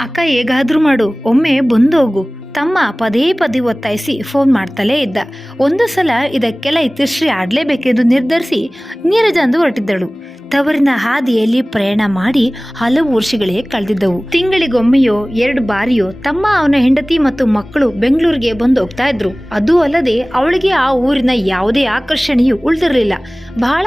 ಅಕ್ಕ ಹೇಗಾದ್ರೂ ಮಾಡು, ಒಮ್ಮೆ ಬಂದೋಗು. ತಮ್ಮ ಪದೇ ಪದೇ ಒತ್ತಾಯಿಸಿ ಫೋನ್ ಮಾಡ್ತಲೇ ಇದ್ದ. ಒಂದು ಸಲ ಇದಕ್ಕೆಲ್ಲ ಇತಿಶ್ರೀ ಆಡಲೇಬೇಕೆಂದು ನಿರ್ಧರಿಸಿ ನೀರಜ ಅಂದು ಹೊರಟಿದ್ದಳು. ತವರಿನ ಹಾದಿಯಲ್ಲಿ ಪ್ರಯಾಣ ಮಾಡಿ ಹಲವು ವರ್ಷಗಳೇ ಕಳೆದಿದ್ದವು. ತಿಂಗಳಿಗೊಮ್ಮೆಯೋ ಎರಡು ಬಾರಿಯೋ ತಮ್ಮ ಅವನ ಹೆಂಡತಿ ಮತ್ತು ಮಕ್ಕಳು ಬೆಂಗಳೂರಿಗೆ ಬಂದು ಹೋಗ್ತಾ ಇದ್ರು. ಅದು ಅಲ್ಲದೆ ಅವಳಿಗೆ ಆ ಊರಿನ ಯಾವುದೇ ಆಕರ್ಷಣೆಯು ಉಳಿದಿರಲಿಲ್ಲ. ಬಹಳ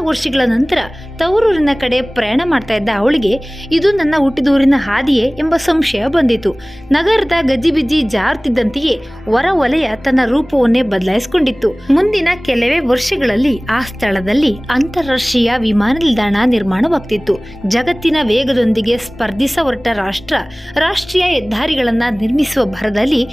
ವರ್ಷಗಳ ನಂತರ ತವರೂರಿನ ಕಡೆ ಪ್ರಯಾಣ ಮಾಡ್ತಾ ಇದ್ದ ಅವಳಿಗೆ ಇದು ನನ್ನ ಹುಟ್ಟಿದೂರಿನ ಹಾದಿಯೇ ಎಂಬ ಸಂಶಯ ಬಂದಿತು. ನಗರದ ಗಜಿಬಿಜಿ ಜಾರುತ್ತಿದ್ದಂತೆಯೇ ಹೊರ ವಲಯ ತನ್ನ ರೂಪವನ್ನೇ ಬದಲಾಯಿಸಿಕೊಂಡಿತ್ತು. ಮುಂದಿನ ಕೆಲವೇ ವರ್ಷಗಳಲ್ಲಿ ಆ ಸ್ಥಳದಲ್ಲಿ ಅಂತಾರಾಷ್ಟ್ರೀಯ ವಿಮಾನ ನಿಲ್ದಾಣ ನಿರ್ಮಾಣವಾಗ್ತಿತ್ತು. ಜಗತ್ತಿನ ವೇಗದೊಂದಿಗೆ ಸ್ಪರ್ಧಿಸ ಹೊರಟ ರಾಷ್ಟ್ರ, ರಾಷ್ಟ್ರೀಯ ಹೆದ್ದಾರಿಗಳನ್ನ ನಿರ್ಮಿಸುವ ಭರದಲ್ಲಿ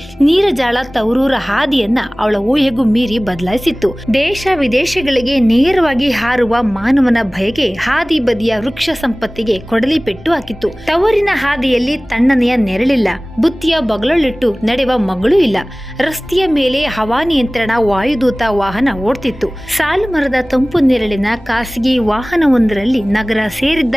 ನೀರಜಾಳ ತವರೂರ ಹಾದಿಯನ್ನ ಅವಳ ಊಹೆಗೂ ಮೀರಿ ಬದಲಾಯಿಸಿತ್ತು. ದೇಶ ವಿದೇಶಗಳಿಗೆ ನೇರವಾಗಿ ಹಾರುವ ಮಾನವನ ಭಯಗೆ ಹಾದಿ ಬದಿಯ ವೃಕ್ಷ ಸಂಪತ್ತಿಗೆ ಕೊಡಲಿ ಪೆಟ್ಟು ಹಾಕಿತ್ತು. ತವರಿನ ಹಾದಿಯಲ್ಲಿ ತಣ್ಣನೆಯ ನೆರಳಿಲ್ಲ. ಬುತ್ತಿಯ ಬಗಲಲ್ಲಿಟ್ಟು ನಡೆವ ಮಗಳು ಇಲ್ಲ. ರಸ್ತೆಯ ಮೇಲೆ ಹವಾನಿಯಂತ್ರಣ ವಾಯುದೂತ ವಾಹನ ಓಡ್ತಿತ್ತು. ಸಾಲು ಮರದ ತಂಪು ನೆರಳಿನ ಖಾಸಗಿ ವಾಹನವೊಂದರಲ್ಲಿ ನಗರ ಸೇರಿದ್ದ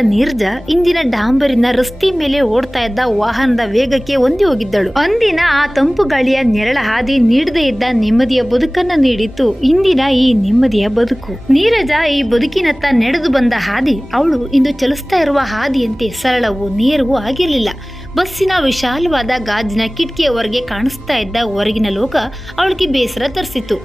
ನೀರ್ಜ ಇಂದಿನ ಡಾಂಬರಿನ ರಸ್ತೆ ಮೇಲೆ ಓಡ್ತಾ ಇದ್ದ ವಾಹನದ ವೇಗಕ್ಕೆ ಹೊಂದಿ ಹೋಗಿದ್ದಳು. ಅಂದಿನ ಆ ತಂಪು ಗಾಳಿಯ ನೆರಳ ಹಾದಿ ನೀಡದೇ ಇದ್ದ ನೆಮ್ಮದಿಯ ಬದುಕನ್ನು ನೀಡಿತ್ತು ಇಂದಿನ ಈ ನೆಮ್ಮದಿಯ ಬದುಕು. ನೀರಜ ಈ ಬದುಕಿನತ್ತ ನಡೆದು ಬಂದ ಹಾದಿ ಅವಳು ಇಂದು ಚಲಿಸ್ತಾ ಇರುವ ಹಾದಿಯಂತೆ ಸರಳವೂ ನೇರವೂ ಆಗಿರಲಿಲ್ಲ. ಬಸ್ಸಿನ ವಿಶಾಲವಾದ ಗಾಜಿನ ಕಿಟಕಿಯ ಹೊರಗೆ ಕಾಣಿಸ್ತಾ ಇದ್ದ ಹೊರಗಿನ ಲೋಕ ಅವಳಿಗೆ ಬೇಸರ ತರಿಸಿತು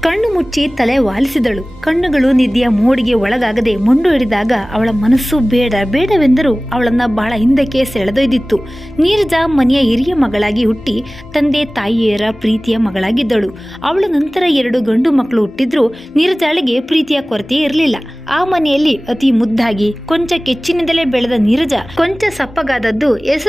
ಕಣ್ಣು ಮುಚ್ಚಿ ತಲೆ ವಾಲಿಸಿದಳು. ಕಣ್ಣುಗಳು ನಿದ್ದೆಯ ಮೋಡಿಗೆ ಒಳಗಾಗದೆ ಮುಂಡು ಹಿಡಿದಾಗ ಅವಳ ಮನಸ್ಸು ಬೇಡ, ಬೇಡವೆಂದರೂ ಅವಳನ್ನ ಬಹಳ ಹಿಂದಕ್ಕೆ ಸೆಳೆದೊಯ್ದಿತ್ತು. ನೀರಜ ಮನೆಯ ಹಿರಿಯ ಮಗಳಾಗಿ ಹುಟ್ಟಿ ತಂದೆ ತಾಯಿಯರ ಪ್ರೀತಿಯ ಮಗಳಾಗಿದ್ದಳು. ಅವಳ ನಂತರ ಎರಡು ಗಂಡು ಮಕ್ಕಳು ಹುಟ್ಟಿದ್ರು ನೀರಜಾಳಿಗೆ ಪ್ರೀತಿಯ ಕೊರತೆ ಇರಲಿಲ್ಲ. ಆ ಮನೆಯಲ್ಲಿ ಅತಿ ಮುದ್ದಾಗಿ ಕೊಂಚ ಕೆಚ್ಚಿನಿಂದಲೇ ಬೆಳೆದ ನೀರಜ ಕೊಂಚ ಸಪ್ಪಗಾದದ್ದು ಎಸ್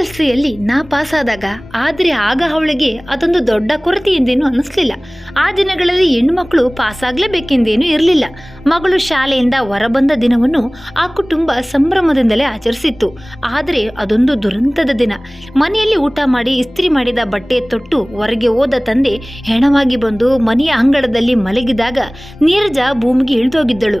ಸಿಯಲ್ಲಿ ನಾ ಪಾಸಾದಾಗ, ಆದರೆ ಆಗ ಅವಳಿಗೆ ಅದೊಂದು ದೊಡ್ಡ ಕೊರತೆ ಎಂದೇನು ಅನ್ನಿಸ್ಲಿಲ್ಲ. ಆ ದಿನಗಳಲ್ಲಿ ಹೆಣ್ಣು ಮಕ್ಕಳು ಪಾಸಾಗ್ಲೇಬೇಕೆಂದೇನು ಇರಲಿಲ್ಲ. ಮಗಳು ಶಾಲೆಯಿಂದ ಹೊರಬಂದ ದಿನವನ್ನು ಆ ಕುಟುಂಬ ಸಂಭ್ರಮದಿಂದಲೇ ಆಚರಿಸಿತ್ತು. ಆದರೆ ಅದೊಂದು ದುರಂತದ ದಿನ. ಮನೆಯಲ್ಲಿ ಊಟ ಮಾಡಿ, ಇಸ್ತ್ರಿ ಮಾಡಿದ ಬಟ್ಟೆ ತೊಟ್ಟು ಹೊರಗೆ ಹೋದ ತಂದೆ ಹೆಣವಾಗಿ ಬಂದು ಮನೆಯ ಅಂಗಳದಲ್ಲಿ ಮಲಗಿದಾಗ ನೀರಜ ಭೂಮಿಗೆ ಇಳಿದೋಗಿದ್ದಳು.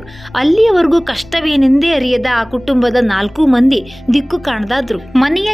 ಅಲ್ಲಿಯವರೆಗೂ ಕಷ್ಟವೇನೆಂದೇ ಅರಿಯದ ಆ ಕುಟುಂಬದ ನಾಲ್ಕು ಮಂದಿ ದಿಕ್ಕು ಕಾಣದಾದ್ರು. ಮನೆಯ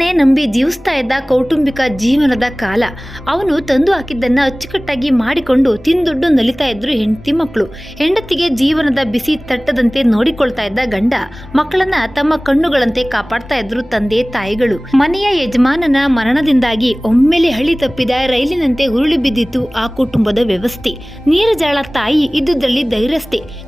ಯಜಮಾನನನ್ನೇ ನಂಬಿ ಜೀವಿಸ್ತಾ ಇದ್ದ ಕೌಟುಂಬಿಕ ಜೀವನದ ಕಾಲ. ಅವನು ತಂದು ಹಾಕಿದ್ದನ್ನ ಅಚ್ಚುಕಟ್ಟಾಗಿ ಮಾಡಿಕೊಂಡು ತಿಂದುಡ್ಡು ನಲಿತಾ ಇದ್ರು ಹೆಂಡತಿ ಮಕ್ಕಳು ಹೆಂಡತಿಗೆ ಜೀವನದ ಬಿಸಿ ತಟ್ಟದಂತೆ ನೋಡಿಕೊಳ್ತಾ ಇದ್ದ ಗಂಡ, ಮಕ್ಕಳನ್ನ ತಮ್ಮ ಕಣ್ಣುಗಳಂತೆ ಕಾಪಾಡ್ತಾ ಇದ್ರು ತಂದೆ ತಾಯಿಗಳು. ಮನೆಯ ಯಜಮಾನನ ಮರಣದಿಂದಾಗಿ ಒಮ್ಮೆಲೆ ಹಳಿ ತಪ್ಪಿದ ರೈಲಿನಂತೆ ಉರುಳಿ ಬಿದ್ದಿತ್ತು ಆ ಕುಟುಂಬದ ವ್ಯವಸ್ಥೆ. ನೀರಜಾಳ ತಾಯಿ ಇದ್ದುದರಲ್ಲಿ ಧೈರ್ಯಸ್ಥೆ.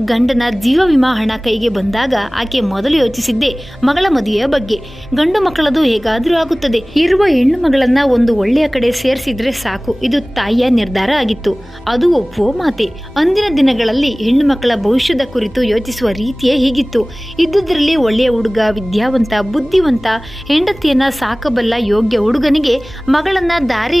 ಗಂಡನ ಜೀವ ವಿಮಾ ಹಣ ಕೈಗೆ ಬಂದಾಗ ಆಕೆ ಮೊದಲು ಯೋಚಿಸಿದ್ದೆ ಮಗಳ ಮದುವೆಯ ಬಗ್ಗೆ. ಗಂಡು ಮಕ್ಕಳದು ಹೇಗಾದ್ರೂ ಆಗುತ್ತದೆ. ಇರುವ ಹೆಣ್ಣು ಮಗಳನ್ನ ಒಂದು ಒಳ್ಳೆಯ ಕಡೆ ಸೇರಿಸಿದ್ರೆ ಸಾಕು. ಇದು ತಾಯಿಯ ನಿರ್ಧಾರ ಆಗಿತ್ತು. ಅದು ಒಪ್ಪುವ ಮಾತೆ. ಅಂದಿನ ದಿನಗಳಲ್ಲಿ ಹೆಣ್ಣು ಮಕ್ಕಳ ಭವಿಷ್ಯದ ಕುರಿತು ಯೋಚಿಸುವ ರೀತಿಯೇ ಹೀಗಿತ್ತು. ಇದ್ದುದರಲ್ಲಿ ಒಳ್ಳೆಯ ಹುಡುಗ, ವಿದ್ಯಾವಂತ, ಬುದ್ಧಿವಂತ, ಹೆಂಡತಿಯನ್ನ ಸಾಕಬಲ್ಲ ಯೋಗ್ಯ ಹುಡುಗನಿಗೆ ಮಗಳನ್ನ ದಾರಿ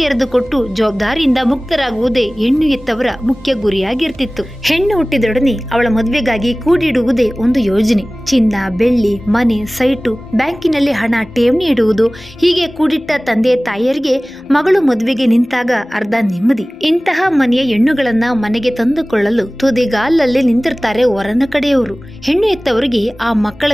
ಎರೆದುಕೊಟ್ಟು ಜವಾಬ್ದಾರಿಯಿಂದ ಮುಕ್ತರಾಗುವುದೇ ಹೆಣ್ಣು ಎತ್ತವರ ಮುಖ್ಯ ಗುರಿಯಾಗಿರ್ತಿತ್ತು. ಹೆಣ್ಣು ಹುಟ್ಟಿದೊಡನೆ ಅವಳ ಮದುವೆಗಾಗಿ ಕೂಡಿಡುವುದೇ ಒಂದು ಯೋಜನೆ. ಚಿನ್ನ, ಬೆಳ್ಳಿ, ಮನೆ, ಸೈಟು, ಬ್ಯಾಂಕಿನಲ್ಲಿ ಹಣ ಠೇವಣಿ ಇಡುವುದು ಹೀಗೆ ಕೂಡಿಟ್ಟ ತಂದೆ ತಾಯಿಯರಿಗೆ ಮಗಳು ಮದುವೆಗೆ ನಿಂತಾಗ ಅರ್ಧ ನೆಮ್ಮದಿ. ಇಂತಹ ಮನೆಯ ಹೆಣ್ಣುಗಳನ್ನ ಮನೆಗೆ ತಂದುಕೊಳ್ಳಲು ತುದಿಗಾಲಲ್ಲಿ ನಿಂತಿರ್ತಾರೆ ವರನ ಕಡೆಯವರು. ಹೆಣ್ಣು ಎತ್ತವರಿಗೆ ಆ ಮಕ್ಕಳ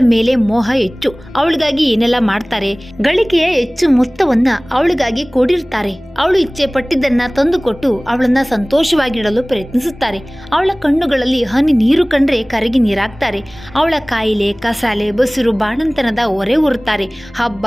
ಮೇಲೆ ಮೋಹ ಹೆಚ್ಚು. ಅವಳಿಗಾಗಿ ಏನೆಲ್ಲ ಮಾಡ್ತಾರೆ? ಗಳಿಕೆಯ ಹೆಚ್ಚು ಮೊತ್ತವನ್ನ ಅವಳಿಗಾಗಿ ಕೂಡಿರ್ತಾರೆ. ಅವಳು ಇಚ್ಛೆ ಪಟ್ಟಿದ್ದನ್ನ ತಂದುಕೊಟ್ಟು ಅವಳನ್ನ ಸಂತೋಷವಾಗಿಡಲು ಪ್ರಯತ್ನಿಸುತ್ತಾರೆ. ಅವಳ ಕಣ್ಣುಗಳಲ್ಲಿ ಹನಿ ನೀರು ಕಂಡ್ರೆ ಕರಗಿ ನೀರಾಗ್ತಾರೆ. ಅವಳ ಕಾಯಿಲೆ, ಕಸಾಲೆ, ಬಸಿರು, ಬಾಣಂತನದ ಹೊರೆ ಹೊರುತ್ತಾರೆ ಹಬ್ಬ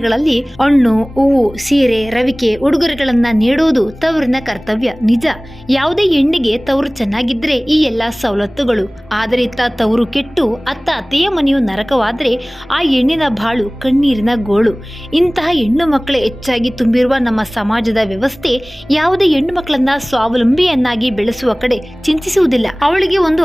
ಹರಿದಿನಗಳಲ್ಲಿ ಹಣ್ಣು, ಹೂವು, ಸೀರೆ, ರವಿಕೆ ಉಡುಗೊರೆಗಳನ್ನ ನೀಡುವುದು ತವರಿನ ಕರ್ತವ್ಯ, ನಿಜ. ಯಾವುದೇ ಹೆಣ್ಣಿಗೆ ತವರು ಚೆನ್ನಾಗಿದ್ರೆ ಈ ಎಲ್ಲಾ ಸವಲತ್ತುಗಳು. ಆದರೆ ಇತ್ತ ತವರು ಕೆಟ್ಟು ಅತ್ತ ಅತ್ತೆಯ ಮನೆಯು ನರಕವಾದ್ರೆ ಆ ಹೆಣ್ಣಿನ ಬಾಳು ಕಣ್ಣೀರಿನ ಗೋಳು. ಇಂತಹ ಹೆಣ್ಣು ಮಕ್ಕಳೇ ಹೆಚ್ಚಾಗಿ ತುಂಬಿರುವ ನಮ್ಮ ಸಮಾಜದ ವ್ಯವಸ್ಥೆ ಯಾವುದೇ ಹೆಣ್ಣು ಮಕ್ಕಳನ್ನ ಸ್ವಾವಲಂಬಿಯನ್ನಾಗಿ ಬೆಳೆಸುವ ಕಡೆ ಚಿಂತಿಸುವುದಿಲ್ಲ. ಅವಳಿಗೆ ಒಂದು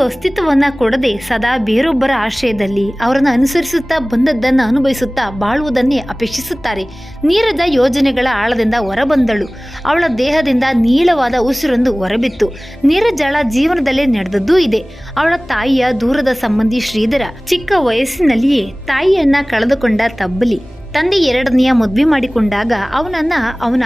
ಅಸ್ತಿತ್ವವನ್ನ ಕೊಡದೆ ಸದಾ ಬೇರೊಬ್ಬರ ಆಶ್ರಯದಲ್ಲಿ ಅವರನ್ನು ಅನುಸರಿಸುತ್ತಾ ಬಂದದ್ದನ್ನು ಅನುಭವಿಸುತ್ತಾ ಬಾಳುವುದನ್ನೇ ಅಪೇಕ್ಷಿಸುತ್ತಾರೆ ನೀರದ ಯೋಜನೆಗಳ ಆಳದಿಂದ ಹೊರಬಂದಳು. ಅವಳ ದೇಹದಿಂದ ನೀಳವಾದ ಉಸಿರೊಂದು ಹೊರಬಿತ್ತು. ನೀರಜಾಳ ಜೀವನದಲ್ಲೇ ನಡೆದದ್ದೂ ಇದೆ. ಅವಳ ತಾಯಿಯ ದೂರದ ಸಂಬಂಧಿ ಶ್ರೀಧರ ಚಿಕ್ಕ ವಯಸ್ಸಿನಲ್ಲಿಯೇ ತಾಯಿಯನ್ನ ಕಳೆದುಕೊಂಡ ತಬ್ಬಲಿ. ತಂದೆ ಎರಡನೆಯ ಮದುವೆ ಮಾಡಿಕೊಂಡಾಗ ಅವನನ್ನ ಅವನ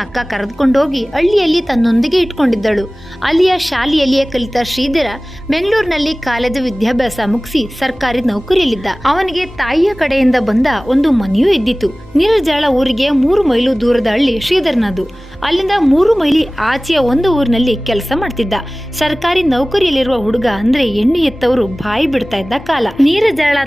ಅಕ್ಕ ಕರೆದುಕೊಂಡೋಗಿ ಹಳ್ಳಿಯಲ್ಲಿ ತನ್ನೊಂದಿಗೆ ಇಟ್ಕೊಂಡಿದ್ದಳು. ಅಲ್ಲಿಯ ಶಾಲೆಯಲ್ಲಿಯೇ ಕಲಿತ ಶ್ರೀಧರ ಬೆಂಗಳೂರಿನಲ್ಲಿ ಕಾಲೇಜು ವಿದ್ಯಾಭ್ಯಾಸ ಮುಗಿಸಿ ಸರ್ಕಾರಿ ನೌಕರಿಯಲ್ಲಿದ್ದ. ಅವನಿಗೆ ತಾಯಿಯ ಕಡೆಯಿಂದ ಬಂದ ಒಂದು ಮನೆಯೂ ಇದ್ದಿತು ನೀರಜಾಳ ಊರಿಗೆ ಮೂರು ಮೈಲು ದೂರದ ಹಳ್ಳಿ ಶ್ರೀಧರನದು. ಅಲ್ಲಿಂದ ಮೂರು ಮೈಲಿ ಆಚೆಯ ಒಂದು ಊರಿನಲ್ಲಿ ಕೆಲಸ ಮಾಡ್ತಿದ್ದ. ಸರ್ಕಾರಿ ನೌಕರಿಯಲ್ಲಿರುವ ಹುಡುಗ ಅಂದ್ರೆ ಎಣ್ಣೆ ಎತ್ತವರು ಬಾಯಿ ಬಿಡ್ತಾ ಇದ್ದ ಕಾಲ. ನೀರಜಾಳ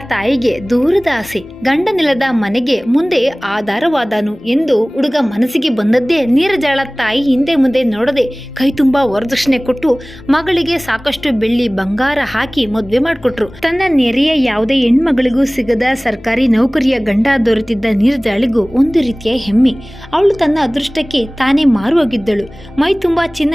ತಾಯಿಗೆ ದೂರದ ಆಸೆ. ಗಂಡನಿಲ್ಲದ ಮನೆಗೆ ಮುಂದೆ ಆಧಾರವಾದನು ಎಂದು ಹುಡುಗ ಮನಸ್ಸಿಗೆ ಬಂದದ್ದೇ ನೀರಜಾಳ ತಾಯಿ ಹಿಂದೆ ಮುಂದೆ ನೋಡದೆ ಕೈ ತುಂಬಾ ವರದಕ್ಷಿಣೆ ಕೊಟ್ಟು ಮಗಳಿಗೆ ಸಾಕಷ್ಟು ಬೆಳ್ಳಿ ಬಂಗಾರ ಹಾಕಿ ಮದುವೆ ಮಾಡಿಕೊಟ್ರು. ತನ್ನ ನೆರೆಯ ಯಾವುದೇ ಹೆಣ್ಮಗಳಿಗೂ ಸಿಗದ ಸರ್ಕಾರಿ ನೌಕರಿಯ ಗಂಡ ದೊರೆತಿದ್ದ ನೀರಜಾಳಿಗೂ ಒಂದು ರೀತಿಯ ಹೆಮ್ಮೆ. ಅವಳು ತನ್ನ ಅದೃಷ್ಟಕ್ಕೆ ತಾನೇ ಮಾರು ಹೋಗಿದ್ದಳು ಮೈ ತುಂಬಾ ಚಿನ್ನ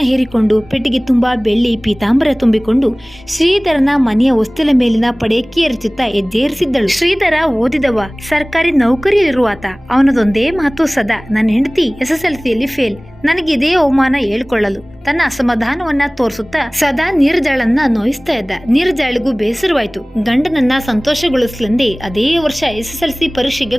ಹೇರಿಕೊಂಡು ಪೆಟ್ಟಿಗೆ ತುಂಬಾ ಬೆಳ್ಳಿ ಪೀತಾಂಬರ ತುಂಬಿಕೊಂಡು ಶ್ರೀಧರನ ಮನೆಯ ಹೊಸ್ತಿಲ ಮೇಲಿನ ಪಡೆಕ್ಕಿ ಎರಚುತ್ತಾ ಎದ್ದೇರಿಸಿದ್ದಳು. ಶ್ರೀಧರ ಓದಿದವ, ಸರ್ಕಾರಿ ನೌಕರಿಯಲ್ಲಿರುವಾತ. ಅವನದೊಂದೇ ಮಾತು ಸದಾ. ನನ್ನ ಹೆಂಡತಿ ಎಸ್ ಎಸ್ ಎಲ್ ಸಿಯಲ್ಲಿ ಫೇಲ್ ನನಗಿದೇ ಅವಮಾನ ಹೇಳ್ಕೊಳ್ಳಲು ತನ್ನ ಅಸಮಾಧಾನವನ್ನ ತೋರಿಸುತ್ತಾ ಸದಾ ನೀರ್ಜಾಳನ್ನ ನೋಯಿಸ್ತಾ ಇದ್ದ. ನೀರ್ಜಾಳಿಗೂ ಬೇಸರವಾಯ್ತು. ಗಂಡನನ್ನ ಸಂತೋಷಗೊಳಿಸ್ಲೆಂದೇ ಅದೇ ವರ್ಷ ಎಸ್ ಎಸ್ ಎಲ್ ಸಿ ಪರೀಕ್ಷೆಗೆ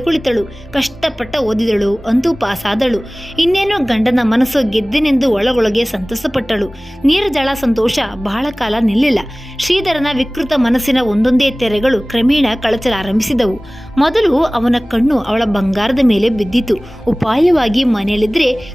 ಕುಳಿತಳು. ಕಷ್ಟಪಟ್ಟ ಓದಿದಳು, ಅಂತೂ ಪಾಸ್ ಆದಳು ಇನ್ನೇನು ಗಂಡನ ಮನಸ್ಸು ಗೆದ್ದೆನೆಂದು ಒಳಗೊಳಗೆ ಸಂತಸಪಟ್ಟಳು. ನೀರ್ಜಾಳ ಸಂತೋಷ ಬಹಳ ಕಾಲ ನಿಲ್ಲಿಲ್ಲ. ಶ್ರೀಧರನ ವಿಕೃತ ಮನಸ್ಸಿನ ಒಂದೊಂದೇ ತೆರೆಗಳು ಕ್ರಮೇಣ ಕಳಚಲಾರಂಭಿಸಿದವು ಮೊದಲು ಅವನ ಕಣ್ಣು ಅವಳ ಬಂಗಾರದ ಮೇಲೆ ಬಿದ್ದಿತು ಉಪಾಯವಾಗಿ ಮನೆಯಲ್ಲಿದ್ರೆ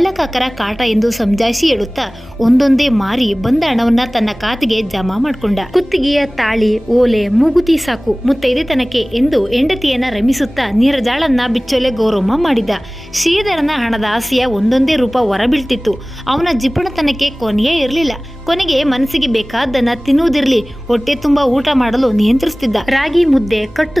ಕಳ್ಳಕಾಕರ ಕಾಟ ಎಂದು ಸಮಜಾಯಿಸಿ ಹೇಳುತ್ತಾ ಒಂದೊಂದೇ ಮಾರಿ ಬಂದ ಹಣವನ್ನ ತನ್ನ ಖಾತೆಗೆ ಜಮಾ ಮಾಡ್ಕೊಂಡ. ಕುತ್ತಿಗೆಯ ತಾಳಿ, ಓಲೆ, ಮೂಗುತಿ ಸಾಕು ಮುತ್ತೈದೆ ತನಕ್ಕೆ ಎಂದು ಹೆಂಡತಿಯನ್ನ ರಮಿಸುತ್ತಾ ನೀರಜಾಳನ್ನ ಬಿಚ್ಚೊಲೆ ಗೌರವ ಮಾಡಿದ. ಶ್ರೀಧರನ ಹಣದ ಆಸೆಯ ಒಂದೊಂದೇ ರೂಪ ಹೊರಬೀಳ್ತಿತ್ತು. ಅವನ ಜಿಪಣತನಕ್ಕೆ ಕೊನೆಯೇ ಇರಲಿಲ್ಲ. ಕೊನೆಗೆ ಮನಸ್ಸಿಗೆ ಬೇಕಾದ್ದನ್ನ ತಿನ್ನುವುದಿರಲಿ, ಹೊಟ್ಟೆ ತುಂಬಾ ಊಟ ಮಾಡಲು ನಿಯಂತ್ರಿಸುತ್ತಿದ್ದ ರಾಗಿ ಮುದ್ದೆ, ಕಟ್ಟು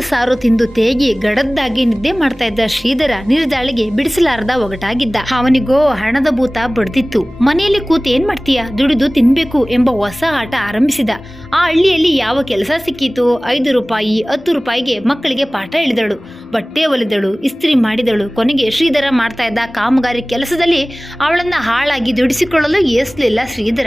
ಸಾರು ತಿಂದು ತೇಗಿ ಗಡದ್ದಾಗಿ ನಿದ್ದೆ ಮಾಡ್ತಾ ಇದ್ದ ಶ್ರೀಧರ ನಿರ್ಜಾಳಿಗೆ ಬಿಡಿಸಲಾರದ ಒಗಟಾಗಿದ್ದ. ಅವನಿಗೋ ಹಣದ ಭೂತ ಬಡ್ದಿತ್ತು. ಮನೆಯಲ್ಲಿ ಕೂತು ಏನ್ ಮಾಡ್ತೀಯ? ದುಡಿದು ತಿನ್ಬೇಕು ಎಂಬ ಹೊಸ ಆಟ ಆರಂಭಿಸಿದ. ಆ ಹಳ್ಳಿಯಲ್ಲಿ ಯಾವ ಕೆಲಸ ಸಿಕ್ಕಿತು? ಐದು ರೂಪಾಯಿ, ಹತ್ತು ರೂಪಾಯಿಗೆ ಮಕ್ಕಳಿಗೆ ಪಾಠ ಹೇಳಿದಳು. ಬಟ್ಟೆ ಒಲಿದಳು, ಇಸ್ತ್ರಿ ಮಾಡಿದಳು. ಕೊನೆಗೆ ಶ್ರೀಧರ ಮಾಡ್ತಾ ಇದ್ದ ಕಾಮಗಾರಿ ಕೆಲಸದಲ್ಲಿ ಅವಳನ್ನ ಹಾಳಾಗಿ ದುಡಿಸಿಕೊಳ್ಳಲು ಏಸ್ಲಿಲ್ಲ ಶ್ರೀಧರ.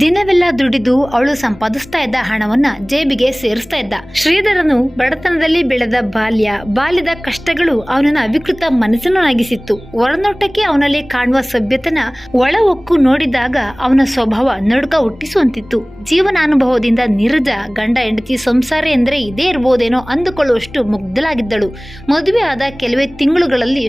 ದಿನವೆಲ್ಲ ದುಡಿದು ಅವಳು ಸಂಪಾದಿಸ್ತಾ ಇದ್ದ ಹಣವನ್ನ ಜೇಬಿಗೆ ಸೇರಿಸ್ತಾ ಇದ್ದ. ಶ್ರೀಧರನು ಬಡತನದಲ್ಲಿ ಬೆಳೆದ ಬಾಲ್ಯ, ಬಾಲ್ಯದ ಕಷ್ಟಗಳು ಅವನನ್ನ ವಿಕೃತ ಮನಸ್ಸನ್ನಾಗಿಸಿತ್ತು ಹೊರನೋಟಕ್ಕೆ ಅವನಲ್ಲಿ ಕಾಣುವ ಸಭ್ಯತನ ಒಳ ಒಕ್ಕು ನೋಡಿದಾಗ ಅವನ ಸ್ವಭಾವ ನಡುಕ ಹುಟ್ಟಿಸುವಂತಿತ್ತು. ಜೀವನಾನುಭವದಿಂದ ನಿರ್ಜ ಗಂಡ ಹೆಂಡತಿ ಸಂಸಾರ ಎಂದರೆ ಇದೇ ಇರ್ಬೋದೇನೋ ಅಂದುಕೊಳ್ಳುವಷ್ಟು ಮುಗ್ಧಲಾಗಿದ್ದಳು ಮದುವೆ ಆದ ಕೆಲವೇ ತಿಂಗಳುಗಳಲ್ಲಿ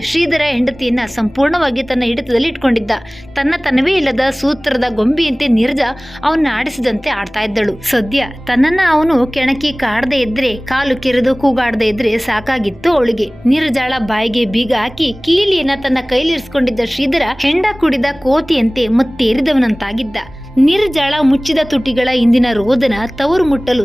ಶ್ರೀಧರ ಹೆಂಡತಿಯನ್ನ ಸಂಪೂರ್ಣವಾಗಿ ತನ್ನ ಹಿಡಿತದಲ್ಲಿ ಇಟ್ಕೊಂಡಿದ್ದ. ತನ್ನ ತನವೇ ಇಲ್ಲದ ಸೂತ್ರದ ಗೊಂಬೆಯಂತೆ ನಿರ್ಜ ಅವನ್ನ ಆಡಿಸಿದಂತೆ ಆಡ್ತಾ ಇದ್ದಳು. ಸದ್ಯ ತನ್ನನ್ನ ಅವನು ಕೆಣಕಿ ಕಾಡದೆ ಇದ್ರೆ, ಕಾಲು ಕೆರೆದು ಕೂಗಾಡದೆ ಇದ್ರೆ ಸಾಕಾಗಿತ್ತು ಅವಳಿಗೆ. ನಿರ್ಜಾಳ ಬಾಯಿಗೆ ಬೀಗ ಹಾಕಿ ಕೀಲಿಯನ್ನ ತನ್ನ ಕೈಲಿರಿಸಿಕೊಂಡಿದ್ದ ಶ್ರೀಧರ ಹೆಂಡ ಕುಡಿದ ಕೋತಿಯಂತೆ ಮತ್ತೇರಿದವನಂತಾಗಿದ್ದ. ನಿರ್ಜಾಳ ಮುಚ್ಚಿದ ತುಟಿಗಳ ಇಂದಿನ ರೋದನ ತವರು ಮುಟ್ಟಲು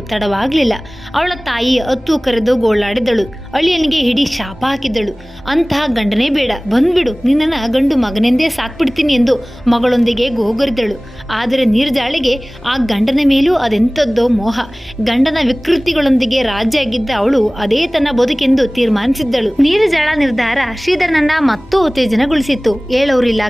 ತಡವಾಗಲಿಲ್ಲ. ಅವಳ ತಾಯಿ ಅತ್ತು ಕರೆದು ಗೋಳಾಡಿದಳು. ಅಳಿಯನಿಗೆ ಹಿಡಿ ಶಾಪ ಹಾಕಿದಳು ಅಂತಹ ಗಂಡನೇ ಬೇಡ. ಬಂದ್ಬಿಡು. ನಿನ್ನನ್ನು ಗಂಡು ಮಗನೆಂದೇ ಸಾಕ್ಬಿಡ್ತೀನಿ ಎಂದು ಮಗಳೊಂದಿಗೆ ಗೋಗರಿದಳು. ಆದರೆ ನಿರ್ಜಾಳಿಗೆ ಆ ಗಂಡನ ಮೇಲೂ ಅದೆಂಥದ್ದೋ ಮೋಹ. ಗಂಡನ ವಿಕೃತಿಗಳೊಂದಿಗೆ ರಾಜ್ಯ ಆಗಿದ್ದ ಅವಳು ಅದೇ ತನ್ನ ಬದುಕೆಂದು ತೀರ್ಮಾನಿಸಿದ್ದಳು. ನೀರಜಾಳ ನಿರ್ಧಾರ ಶ್ರೀಧರನನ್ನ ಮತ್ತೂ ಉತ್ತೇಜನಗೊಳಿಸಿತ್ತು. ಹೇಳೋರಿಲ್ಲ,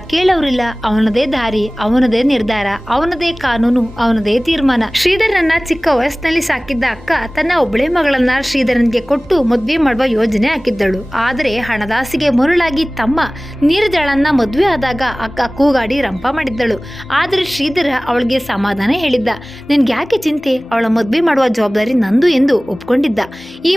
ಕೇಳೋರಿಲ್ಲ. ಅವನದೇ ದಾರಿ, ಅವನದೇ ನಿರ್ಧಾರ. ಅವನದೇ ಕಾನೂನು, ಅವನದೇ ತೀರ್ಮಾನ. ಶ್ರೀಧರನನ್ನ ಚಿಕ್ಕ ವಯಸ್ಸಿನಲ್ಲಿ ಸಾಕಿದ್ದ ಅಕ್ಕ ತನ್ನ ಒಬ್ಬಳೆ ಮಗಳನ್ನ ಶ್ರೀಧರನ್ಗೆ ಕೊಟ್ಟು ಮದುವೆ ಮಾಡುವ ಯೋಜನೆ ಹಾಕಿದ್ದಳು. ಆದರೆ ಹಣದಾಸಿಗೆ ಮರುಳಾಗಿ ತಮ್ಮ ನೀರಜಳನ್ನ ಮದ್ವೆ ಆದಾಗ ಅಕ್ಕ ಕೂಗಾಡಿ ರಂಪ ಮಾಡಿದ್ದಳು. ಆದರೆ ಶ್ರೀಧರ ಅವಳಿಗೆ ಸಮಾಧಾನ ಹೇಳಿದ್ದ. ನಿನ್ಗೆ ಯಾಕೆ ಚಿಂತೆ? ಅವಳ ಮದ್ವೆ ಮಾಡುವ ಜವಾಬ್ದಾರಿ ನಂದು ಎಂದು ಒಪ್ಕೊಂಡಿದ್ದ. ಈ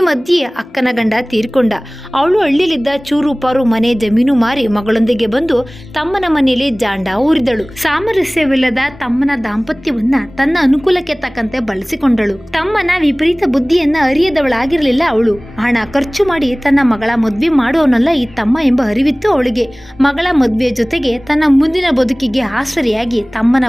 ಮಧ್ಯೆ ಅಕ್ಕನ ಗಂಡ ತೀರ್ಕೊಂಡ. ಅವಳು ಹಳ್ಳಿಲಿದ್ದ ಚೂರು ಪಾರು ಮನೆ ಜಮೀನು ಮಾರಿ ಮಗಳೊಂದಿಗೆ ಬಂದು ತಮ್ಮನ ಮನೆಯಲ್ಲಿ ಜಾಂಡ ಊರಿದಳು. ಸಾಮರಸ್ಯವಿಲ್ಲದ ತಮ್ಮನ ದಾಂಪತ್ಯವನ್ನ ತನ್ನ ಅನುಕೂಲಕ್ಕೆ ತಕ್ಕಂತೆ ಬಳಸಿಕೊಂಡಳು. ತಮ್ಮನ ವಿಪರೀತ ಬುದ್ಧಿಯನ್ನ ಅರಿಯದವಳಾಗಿರಲಿಲ್ಲ ಅವಳು. ಹಣ ಖರ್ಚು ಮಾಡಿ ತನ್ನ ಮಗಳ ಮದ್ವೆ ಮಾಡುವವನಲ್ಲ ಈ ತಮ್ಮ ಎಂಬ ಅರಿವಿತ್ತು ಅವಳಿಗೆ. ಮಗಳ ಮದುವೆ ಜೊತೆಗೆ ತನ್ನ ಮುಂದಿನ ಬದುಕಿಗೆ ಆಸರೆಯಾಗಿ ತಮ್ಮನ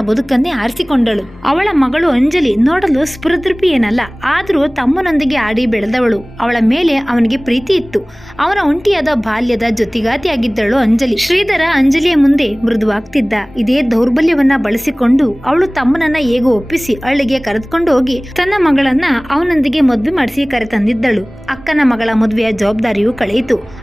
ಬದುಕನ್ನೇ ಆರಿಸಿಕೊಂಡಳು. ಅವಳ ಮಗಳು ಅಂಜಲಿ ನೋಡಲು ಸ್ಫುರದೃಪಿ ಏನಲ್ಲ, ಆದರೂ ತಮ್ಮನೊಂದಿಗೆ ಆಡಿ ಬೆಳೆದವಳು. ಅವಳ ಮೇಲೆ ಅವನಿಗೆ ಪ್ರೀತಿ ಇತ್ತು. ಅವನ ಒಂಟಿಯಾದ ಬಾಲ್ಯದ ಜೊತೆಗಾತಿಯಾಗಿದ್ದಳು ಅಂಜಲಿ. ಶ್ರೀಧರ ಅಂಜಲಿಯ ಮುಂದೆ ಮೃದುವಾಗ್ತಿದ್ದ. ಇದೇ ದೌರ್ಬಲ್ಯವನ್ನ ಬಳಸಿಕೊಂಡು ಅವಳು ತಮ್ಮನನ್ನ ಹೇಗೂ ಒಪ್ಪಿಸಿ ಹಳ್ಳಿಗೆ ಕರೆದುಕೊಂಡು ಹೋಗಿ ತನ್ನ ಮಗಳನ್ನ ಅವನೊಂದಿಗೆ ಮದುವೆ ಮಾಡಿಸಿ ಕರೆತಂದಿದ್ದಳು. ಅಕ್ಕನ ಮಗಳ ಮದುವೆಯ ಜವಾಬ್ದಾರಿಯೂ ಕಳೆಯಿತು.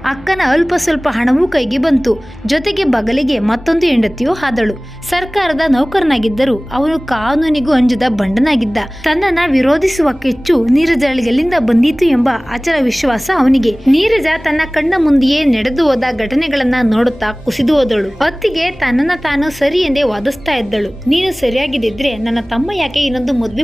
ಅಕ್ಕನ ಅಲ್ಪ ಸ್ವಲ್ಪ ಹಣವೂ ಕೈಗೆ ಬಂತು. ಜೊತೆಗೆ ಬಗಲಿಗೆ ಮತ್ತೊಂದು ಹೆಂಡತಿಯೂ ಆದಳು. ಸರ್ಕಾರದ ನೌಕರನಾಗಿದ್ದರೂ ಅವನು ಕಾನೂನಿಗೂ ಅಂಜದ ಬಂಡನಾಗಿದ್ದ. ತನ್ನನ್ನ ವಿರೋಧಿಸುವ ಕೆಚ್ಚು ನೀರಜಳಿಗೆಲ್ಲಿಂದ ಬಂದಿತು ಎಂಬ ಅಚಲ ವಿಶ್ವಾಸ ಅವನಿಗೆ. ನೀರಜ ತನ್ನ ಕಣ್ಣ ಮುಂದೆಯೇ ನಡೆದು ಹೋದ ಘಟನೆಗಳನ್ನ ನೋಡುತ್ತಾ ಕುಸಿದು ಹೋದಳು. ಹೊತ್ತಿಗೆ ತನ್ನನ್ನ ತಾನು ಸರಿ ಎಂದೇ ವಾದಿಸ್ತಾ ಇದ್ದಳು. ನೀನು ಸರಿಯಾಗಿದ್ದಿದ್ರೆ ನನ್ನ ತಮ್ಮ ಯಾಕೆ ಇನ್ನೊಂದು ಮದುವೆ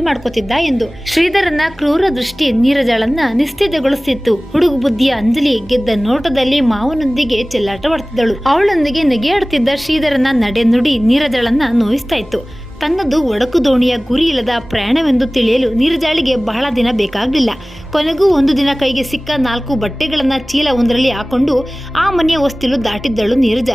ಮಾಡ್ಕೋತಿದ್ದ ಎಂದು. ಶ್ರೀಧರನ ಕ್ರೂರ ದೃಷ್ಟಿ ನೀರಜಳನ್ನ ನಿಶ್ಚಿತಗೊಳಿಸಿತ್ತು ಹುಡುಗ ಬುದ್ಧಿಯ ಅಂಜಲಿ ಗೆದ್ದ ನೋಟದಲ್ಲಿ ಮಾವನೊಂದಿಗೆ ಚೆಲ್ಲಾಟವಾಡ್ತಿದ್ದಳು ಅವಳೊಂದಿಗೆ ನೆಗೆಯಾಡ್ತಿದ್ದ ಶ್ರೀಧರನ ನಡೆನುಡಿ ನೀರಜಳನ್ನ ನೋಯಿಸ್ತಾ ಇತ್ತು. ತನ್ನದು ಒಡಕು ದೋಣಿಯ ಗುರಿ ಇಲ್ಲದ ಪ್ರಯಾಣವೆಂದು ತಿಳಿಯಲು ನೀರಜಾಳಿಗೆ ಬಹಳ ದಿನ ಬೇಕಾಗಲಿಲ್ಲ. ಕೊನೆಗೂ ಒಂದು ದಿನ ಕೈಗೆ ಸಿಕ್ಕ ನಾಲ್ಕು ಬಟ್ಟೆಗಳನ್ನ ಚೀಲ ಒಂದರಲ್ಲಿ ಹಾಕೊಂಡು ಆ ಮನೆಯ ಹೊಸ್ತಿಲು ದಾಟಿದ್ದಳು ನೀರಜ.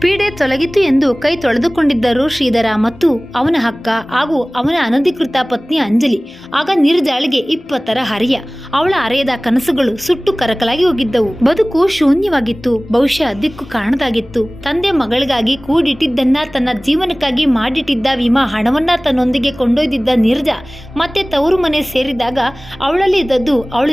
ಪೀಡೆ ತೊಲಗಿತು ಎಂದು ಕೈ ತೊಳೆದುಕೊಂಡಿದ್ದರು ಶ್ರೀಧರ ಮತ್ತು ಅವನ ಹಕ್ಕ ಹಾಗೂ ಅವನ ಅನಧಿಕೃತ ಪತ್ನಿ ಅಂಜಲಿ. ಆಗ ನೀರಜಾಳಿಗೆ ಇಪ್ಪತ್ತರ ಹರಿಯ. ಅವಳ ಅರೆಯದ ಕನಸುಗಳು ಸುಟ್ಟು ಕರಕಲಾಗಿ ಹೋಗಿದ್ದವು. ಬದುಕು ಶೂನ್ಯವಾಗಿತ್ತು. ಬಹುಶಃ ದಿಕ್ಕು ಕಾಣದಾಗಿತ್ತು. ತಂದೆ ಮಗಳಿಗಾಗಿ ಕೂಡಿಟ್ಟಿದ್ದನ್ನ ತನ್ನ ಜೀವನಕ್ಕಾಗಿ ಮಾಡಿಟ್ಟಿದ್ದ ವಿಮಾ ಹಣವನ್ನ ತನ್ನೊಂದಿಗೆ ಕೊಂಡೊಯ್ದಿದ್ದ ನೀರಜ ಮತ್ತೆ ತವರು ಮನೆ ಸೇರಿದಾಗ ಅವಳಲ್ಲಿ ಇದ್ದದ್ದು ಅವಳು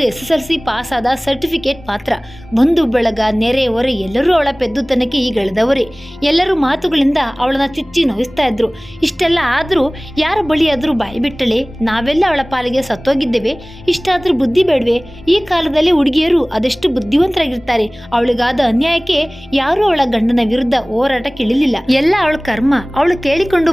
S S L C pass ಆದ ಸರ್ಟಿಫಿಕೇಟ್ ಪಾತ್ರ. ಬಂಧು ಬೆಳಗ ನೆರೆ ಹೊರೆ ಎಲ್ಲರೂ ಅವಳ ಪೆದ್ದುತನಕ್ಕೆ ಈಗಳೆದವರೇ. ಎಲ್ಲರೂ ಮಾತುಗಳಿಂದ ಅವಳನ್ನ ಚುಚ್ಚಿ ನೋಯಿಸ್ತಾ ಇದ್ರು. ಇಷ್ಟೆಲ್ಲ ಆದರೂ ಯಾರ ಬಳಿಯಾದರೂ ಬಾಯಿ ಬಿಟ್ಟಳೆ. ನಾವೆಲ್ಲ ಅವಳ ಪಾಲಿಗೆ ಸತ್ತೋಗಿದ್ದೇವೆ. ಇಷ್ಟಾದರೂ ಬುದ್ಧಿ ಬೇಡವೆ. ಈ ಕಾಲದಲ್ಲಿ ಹುಡುಗಿಯರು ಅದೆಷ್ಟು ಬುದ್ಧಿವಂತರಾಗಿರ್ತಾರೆ. ಅವಳಿಗಾದ ಅನ್ಯಾಯಕ್ಕೆ ಯಾರೂ ಅವಳ ಗಂಡನ ವಿರುದ್ಧ ಹೋರಾಟಕ್ಕಿಳಿಲಿಲ್ಲ ಎಲ್ಲ ಅವಳ ಕರ್ಮ ಅವಳು ಕೇಳಿಕೊಂಡು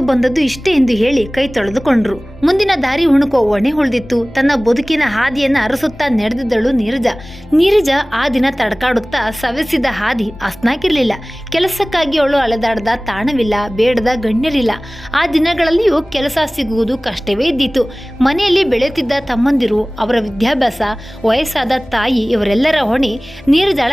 ಬಂದದ್ದು ಇಷ್ಟೇ ಎಂದು ಹೇಳಿ ಕೈ ತೊಳೆದುಕೊಂಡ್ರು. ಮುಂದಿನ ದಾರಿ ಹುಣುಕೋ ಒಣೆ ಉಳಿದಿತ್ತು. ತನ್ನ ಬದುಕಿನ ಹಾದಿಯನ್ನು ಅರಸುತ್ತಾ ನಡೆದಿದ್ದಳು ನೀರಜ. ನೀರಜ ಆ ದಿನ ತಡ್ಕಾಡುತ್ತಾ ಸವೆಸಿದ ಹಾದಿ ಅಸ್ನಾಕಿರ್ಲಿಲ್ಲ. ಕೆಲಸಕ್ಕಾಗಿ ಅವಳು ಅಲೆದಾಡದ ತಾಣವಿಲ್ಲ, ಬೇಡದ ಗಣ್ಯರಿಲ್ಲ. ಆ ದಿನಗಳಲ್ಲಿಯೂ ಕೆಲಸ ಸಿಗುವುದು ಕಷ್ಟವೇ ಇದ್ದಿತು. ಮನೆಯಲ್ಲಿ ಬೆಳೆಯುತ್ತಿದ್ದ ತಮ್ಮಂದಿರು, ಅವರ ವಿದ್ಯಾಭ್ಯಾಸ, ವಯಸ್ಸಾದ ತಾಯಿ ಇವರೆಲ್ಲರ ಹೊಣೆ ನೀರಜಾಳ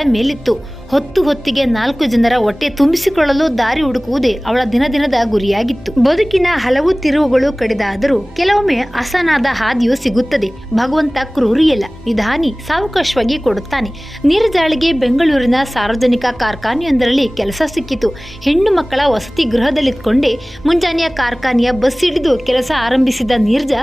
ಮೇಲಿತ್ತು. ಹೊತ್ತು ಹೊತ್ತಿಗೆ ನಾಲ್ಕು ಜನರ ಹೊಟ್ಟೆ ತುಂಬಿಸಿಕೊಳ್ಳಲು ದಾರಿ ಹುಡುಕುವುದೇ ಅವಳ ದಿನ ದಿನದ ಗುರಿಯಾಗಿತ್ತು. ಬದುಕಿನ ಹಲವು ತಿರುವುಗಳು ಕಡಿದಾದರೂ ಕೆಲವೊಮ್ಮೆ ಅಸನಾದ ಹಾದಿಯು ಸಿಗುತ್ತದೆ. ಭಗವಂತ ಕ್ರೂರಿಯಲ್ಲ. ನಿಧಾನಿ ಸಾವಕಾಶವಾಗಿ ಕೊಡುತ್ತಾನೆ. ನೀರಜಾಳಿಗೆ ಬೆಂಗಳೂರಿನ ಸಾರ್ವಜನಿಕ ಕಾರ್ಖಾನೆಯೊಂದರಲ್ಲಿ ಕೆಲಸ ಸಿಕ್ಕಿತು. ಹೆಣ್ಣು ಮಕ್ಕಳ ವಸತಿ ಗೃಹದಲ್ಲಿದ್ಕೊಂಡೇ ಮುಂಜಾನೆಯ ಕಾರ್ಖಾನೆಯ ಬಸ್ ಹಿಡಿದು ಕೆಲಸ ಆರಂಭಿಸಿದ ನೀರ್ಜ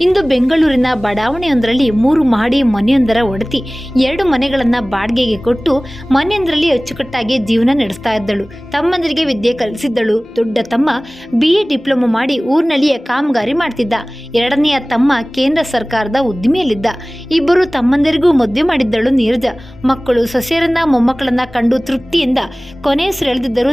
ಇಂದು ಬೆಂಗಳೂರಿನ ಬಡಾವಣೆಯೊಂದರಲ್ಲಿ ಮೂರು ಮಹಡಿ ಮನೆಯೊಂದರ ಒಡತಿ ಎರಡು ಮನೆಗಳನ್ನು ಬಾಡಿಗೆಗೆ ಕೊಟ್ಟು ಮನೆಯೊಂದರಲ್ಲಿ ಅಚ್ಚುಕಟ್ಟಾಗಿ ಜೀವನ ನಡೆಸ್ತಾ ಇದ್ದಳು. ತಮ್ಮಂದರಿಗೆ ವಿದ್ಯೆ ಕಲಿಸಿದ್ದಳು ದೊಡ್ಡ ತಮ್ಮ ಬಿ ಎ ಡಿಪ್ಲೊಮಾ ಮಾಡಿ ಊರಿನಲ್ಲಿಯೇ ಕಾಮಗಾರಿ ಮಾಡ್ತಿದ್ದ. ಎರಡನೆಯ ತಮ್ಮ ಕೇಂದ್ರ ಸರ್ಕಾರದ ಉದ್ದಿಮೆಯಲ್ಲಿದ್ದ. ಇಬ್ಬರು ತಮ್ಮಂದಿರಿಗೂ ಮದುವೆ ಮಾಡಿದ್ದಳು ನೀರಜ. ಮಕ್ಕಳು ಸೊಸೆಯರನ್ನ ಮೊಮ್ಮಕ್ಕಳನ್ನ ಕಂಡು ತೃಪ್ತಿಯಿಂದ ಕೊನೆ ಸೆಳೆದಿದ್ದರು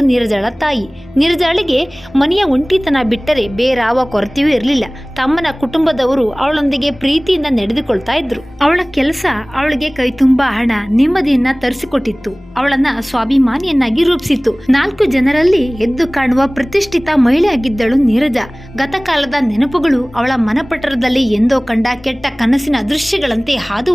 ನೀರಜಳ ತಾಯಿ. ನೀರಜಾಳಿಗೆ ಮನೆಯ ಒಂಟಿತನ ಬಿಟ್ಟರೆ ಬೇರಾವ ಕೊರತೆಯೂ ಇರಲಿಲ್ಲ. ತಮ್ಮನ ಕುಟುಂಬದವರು ಅವಳೊಂದಿಗೆ ಪ್ರೀತಿಯಿಂದ ನಡೆದುಕೊಳ್ತಾ ಇದ್ರು. ಅವಳ ಕೆಲಸ ಅವಳಿಗೆ ಕೈ ತುಂಬಾ ಹಣ, ನೆಮ್ಮದಿಯನ್ನ ತರಿಸಿಕೊಟ್ಟಿತ್ತು. ಅವಳನ್ನ ಸ್ವಾಭಿಮಾನಿಯನ್ನಾಗಿ ರೂಪಿಸಿತ್ತು. ನಾಲ್ಕು ಜನರಲ್ಲಿ ಎದ್ದು ಕಾಣುವ ಪ್ರತಿಷ್ಠಿತ ಮಹಿಳೆಯಾಗಿದ್ದಳು ನೀರಜ. ಗತಕಾಲದ ನೆನಪುಗಳು ಅವಳ ಮನಪಟರದಲ್ಲಿ ಎಂದೋ ಕಂಡ ಕೆಟ್ಟ ಕನಸಿನ ದೃಶ್ಯಗಳಂತೆ ಹಾದು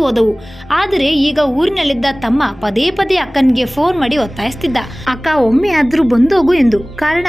ಹೋದವು ಆದರೆ ಈಗ ಊರಿನಲ್ಲಿದ್ದ ತಮ್ಮ ಪದೇ ಪದೇ ಅಕ್ಕನಿಗೆ ಫೋನ್ ಮಾಡಿ ಒತ್ತಾಯಿಸ್ತಿದ್ದ. ಅಕ್ಕ, ಒಮ್ಮೆ ಆದ್ರೂ ಬಂದೋಗು ಎಂದು. ಕಾರಣ,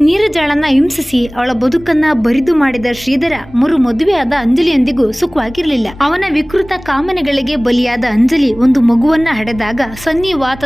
ನೀರಜಾಳನ್ನ ಹಿಂಸಿಸಿ ಅವಳ ಬದುಕನ್ನ ಬರಿದು ಮಾಡಿದ ಶ್ರೀಧರ ಮರು ಮದುವೆಯಾದ ಅಂಜಲಿಯೊಂದಿಗೂ ಸುಖವಾಗಿರಲಿಲ್ಲ. ಅವನ ವಿಕೃತ ಕಾಮನೆಗಳಿಗೆ ಬಲಿಯಾದ ಅಂಜಲಿ ಒಂದು ಮಗುವನ್ನ ಹಡೆದಾಗ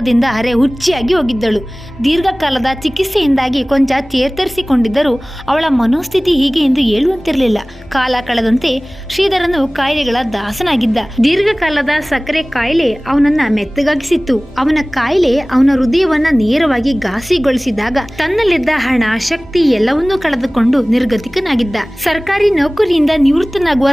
ಸನ್ನಿವಾತದಿಂದ ಅರೆ ಹುಚ್ಚಿಯಾಗಿ ಹೋಗಿದ್ದಳು. ದೀರ್ಘಕಾಲದ ಚಿಕಿತ್ಸೆಯಿಂದಾಗಿ ಕೊಂಚ ಚೇತರಿಸಿಕೊಂಡಿದ್ದರೂ ಅವಳ ಮನೋಸ್ಥಿತಿ ಹೀಗೆ ಎಂದು ಹೇಳುವಂತಿರಲಿಲ್ಲ. ಕಾಲ ಕಳೆದಂತೆ ಶ್ರೀಧರನು ಕಾಯಿಲೆಗಳ ದಾಸನಾಗಿದ್ದ. ದೀರ್ಘಕಾಲದ ಸಕ್ಕರೆ ಕಾಯಿಲೆ ಅವನನ್ನ ಮೆತ್ತಗಾಗಿಸಿತ್ತು. ಅವನ ಕಾಯಿಲೆ ಅವನ ಹೃದಯವನ್ನ ನೇರವಾಗಿ ಘಾಸಿಗೊಳಿಸಿದಾಗ ತನ್ನಲ್ಲಿದ್ದ ಹಣ ಶಕ್ತಿ ಎಲ್ಲವನ್ನೂ ಕಳೆದುಕೊಂಡು ನಿರ್ಗತಿಕನಾಗಿದ್ದ. ಸರ್ಕಾರಿ ನೌಕರಿಯಿಂದ ನಿವೃತ್ತನಾಗುವ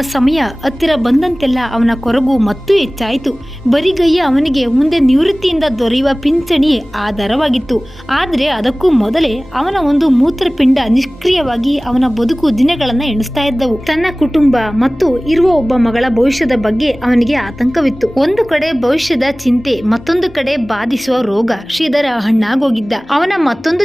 ಸಮಯ ಹತ್ತಿರ ಬಂದಂತೆಲ್ಲ ಅವನ ಕೊರಗು ಮತ್ತೂ ಹೆಚ್ಚಾಯಿತು. ಬರಿಗೈಯ ಅವನಿಗೆ ಮುಂದೆ ನಿವೃತ್ತಿಯಿಂದ ದೊರೆಯುವ ಪಿಂಚಣಿಯೇ ಆಧಾರವಾಗಿತ್ತು. ಆದರೆ ಅದಕ್ಕೂ ಮೊದಲೇ ಅವನ ಒಂದು ಮೂತ್ರಪಿಂಡ ನಿಷ್ಕ್ರಿಯವಾಗಿ ಅವನ ಬದುಕು ದಿನಗಳನ್ನು ಎಣಿಸ್ತಾ ಇದ್ದವು. ತನ್ನ ಕುಟುಂಬ ಮತ್ತು ಇರುವ ಒಬ್ಬ ಮಗಳ ಭವಿಷ್ಯದ ಬಗ್ಗೆ ಅವನಿಗೆ ಆತಂಕವಿತ್ತು. ಒಂದು ಕಡೆ ಭವಿಷ್ಯದ ಚಿಂತೆ, ಮತ್ತೊಂದು ಕಡೆ ಬಾಧಿಸುವ ರೋಗ ಶ್ರೀಧರ ಹಣ್ಣಾಗೋಗಿದ್ದ. ಅವನ ಮತ್ತೊಂದು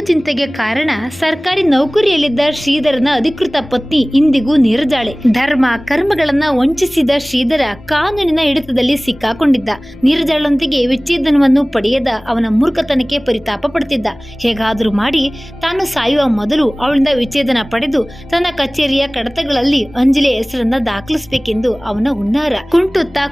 ಚಿಂತೆಗೆ ಕಾರಣ ಸರ್ಕಾರಿ ನೌಕರಿಯಲ್ಲಿದ್ದ ಶ್ರೀಧರನ ಅಧಿಕೃತ ಪತ್ನಿ ಇಂದಿಗೂ ನೀರಜಾಳೆ. ಧರ್ಮ, ಕರ್ಮಗಳನ್ನ ವಂಚಿಸಿದ ಶ್ರೀಧರ ಕಾನೂನಿನ ಹಿಡಿತದಲ್ಲಿ ಸಿಕ್ಕಾಕೊಂಡಿದ್ದ. ನೀರಜಾಳೊಂದಿಗೆ ವಿಚ್ಛೇದನವನ್ನು ಪಡೆಯದ ಅವನ ಮೂರ್ಖತನಕ್ಕೆ ಪರಿತಾಪ ಪಡ್ತಿದ್ದ. ಹೇಗಾದರೂ ಮಾಡಿ ತಾನು ಸಾಯುವ ಮೊದಲು ಅವಳಿಂದ ವಿಚ್ಛೇದನ ಪಡೆದು ತನ್ನ ಕಚೇರಿಯ ಕಡತಗಳಲ್ಲಿ ಅಂಜಲಿ ಹೆಸರನ್ನ ದಾಖಲಿಸಬೇಕೆಂದು ಅವನ ಹುನ್ನಾರ. ಕುಂಟುತ್ತಾ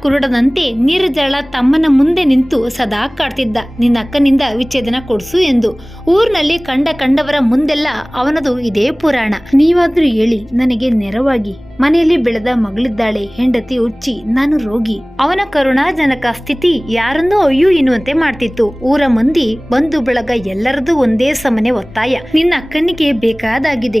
ಕುರುಡದಂತೆ ನೀರಜಾಳ ತಮ್ಮನ ಮುಂದೆ ನಿಂತು ಸದಾ ಕಾಡ್ತಿದ್ದ. ನಿನ್ನ ಅಕ್ಕನಿಂದ ವಿಚ್ಛೇದನ ಕೊಡಿಸು ಎಂದು. ಊರಿನಲ್ಲಿ ಕಂಡ ಕಂಡವರ ಮುಂದೆಲ್ಲ ಅವನದು ಇದೇ ಪುರಾಣ. ನೀವಾದ್ರೂ ಹೇಳಿ ನನಗೆ ನೆರವಾಗಿ. ಮನೆಯಲ್ಲಿ ಬೆಳೆದ ಮಗಳಿದ್ದಾಳೆ ಹೆಂಡತಿ ಉಚ್ಚಿ ನಾನು ರೋಗಿ. ಅವನ ಕರುಣಾಜನಕ ಸ್ಥಿತಿ ಯಾರನ್ನೂ ಅಯ್ಯೋ ಎನ್ನುವಂತೆ ಮಾಡ್ತಿತ್ತು. ಊರ ಮಂದಿ ಬಂದು ಬಳಗ ಎಲ್ಲರದು ಒಂದೇ ಸಮನೆ ಒತ್ತಾಯ. ನಿನ್ನ ಅಕ್ಕನಿಗೆ ಬೇಕಾದಾಗಿದೆ.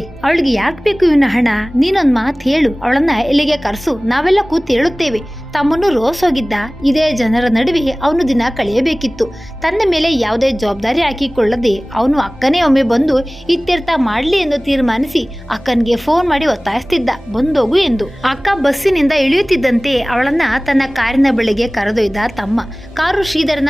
ಅವಳಿಗೆ ಯಾಕೆ ಬೇಕು ಇವನ ಹಣ? ನೀನೊಂದ್ ಮಾತು ಹೇಳು. ಅವಳನ್ನ ಇಲ್ಲಿಗೆ ಕರೆಸು? ನಾವೆಲ್ಲ ಕೂತ್ ಹೇಳುತ್ತೇವೆ. ತಮ್ಮನ್ನು ರೋಸ್ ಹೋಗಿದ್ದ. ಇದೇ ಜನರ ನಡುವೆ ಅವನು ದಿನ ಕಳೆಯಬೇಕಿತ್ತು. ತನ್ನ ಮೇಲೆ ಯಾವುದೇ ಜವಾಬ್ದಾರಿ ಹಾಕಿಕೊಳ್ಳದೆ ಅವನು ಅಕ್ಕನೇ ಒಮ್ಮೆ ಬಂದು ಇತ್ಯರ್ಥ ಮಾಡಲಿ ಎಂದು ತೀರ್ಮಾನಿಸಿ ಅಕ್ಕನಿಗೆ ಫೋನ್ ಮಾಡಿ ಒತ್ತಾಯಿಸ್ತಿದ್ದ. ಬಂದೋಗು ಎಂದು. ಅಕ್ಕ ಬಸ್ಸಿನಿಂದ ಇಳಿಯುತ್ತಿದ್ದಂತೆ ಅವಳನ್ನ ತನ್ನ ಕಾರಿನ ಬಳಿಗೆ ಕರೆದೊಯ್ದ ತಮ್ಮ. ಕಾರು ಶ್ರೀಧರನ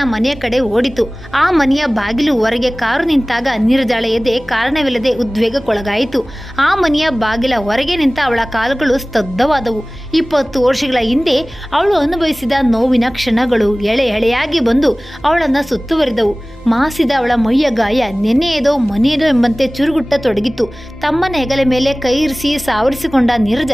ಮನೆಯ ಕಡೆ ಓಡಿತು. ಆ ಮನೆಯ ಬಾಗಿಲು ಹೊರಗೆ ಕಾರು ನಿಂತಾಗ ನಿರ್ದಳೆಯದೆ ಕಾರಣವಿಲ್ಲದೆ ಉದ್ವೇಗಕ್ಕೊಳಗಾಯಿತು. ಆ ಮನೆಯ ಬಾಗಿಲ ಹೊರಗೆ ನಿಂತ ಅವಳ ಕಾಲುಗಳು ಸ್ತಬ್ಧವಾದವು. ಇಪ್ಪತ್ತು ವರ್ಷಗಳ ಹಿಂದೆ ಅವಳು ಅನುಭವಿಸಿದ ನೋವಿನ ಕ್ಷಣಗಳು ಎಳೆ ಎಳೆಯಾಗಿ ಬಂದು ಅವಳನ್ನು ಸುತ್ತುವರಿದವು. ಮಾಸಿದ ಅವಳ ಮೈಯ ಗಾಯ ನೆನೆಯದೋ ಮನೆಯದೋ ಎಂಬಂತೆ ಚುರುಗುಟ್ಟ ತೊಡಗಿತ್ತು. ತಮ್ಮನ ಹೆಗಲ ಮೇಲೆ ಕೈ ಇರಿಸಿ ಸಾವರಿಸಿಕೊಂಡ ನೀರಜ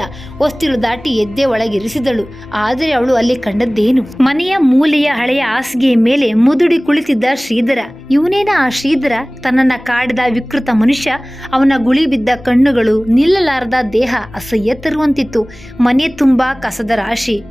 ಹೊಸ್ತಿಲು ದಾಟಿ ಎದ್ದೆ ಒಳಗಿರಿಸಿದಳು. ಆದರೆ ಅವಳು ಅಲ್ಲಿ ಕಂಡದ್ದೇನು? ಮನೆಯ ಮೂಲೆಯ ಹಳೆಯ ಹಾಸಿಗೆಯ ಮೇಲೆ ಮುದುಡಿ ಕುಳಿತಿದ್ದ ಶ್ರೀಧರ. ಇವನೇನ ಆ ಶ್ರೀಧರ? ತನ್ನನ್ನ ಕಾಡಿದ ವಿಕೃತ ಮನುಷ್ಯ. ಅವನ ಗುಳಿ ಬಿದ್ದ ಕಣ್ಣುಗಳು ನಿಲ್ಲಲಾರದ ದೇಹ ಅಸಹ್ಯ ತರುವಂತಿತ್ತು. ಮನೆ ತುಂಬಾ ಕಸದ ರಾಶಿ